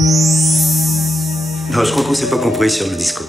Non, je crois qu'on s'est pas compris sur le disco.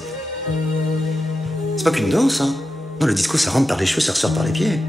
C'est pas qu'une danse, hein. Non, le disco, ça rentre par les cheveux, ça ressort par les pieds.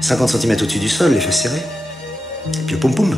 50 cm au-dessus du sol, les fesses serrées. Et puis poum poum.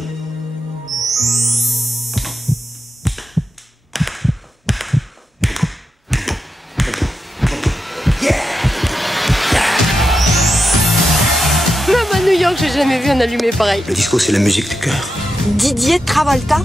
Même à New York, j'ai jamais vu un allumé pareil. Le disco, c'est la musique du cœur. Didier Travolta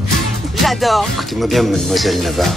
J'adore. Écoutez-moi bien, mademoiselle Navarre.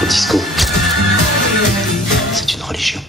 Le disco, c'est une religion.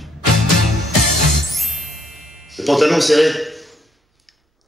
Le pantalon serré,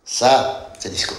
ça, c'est disco.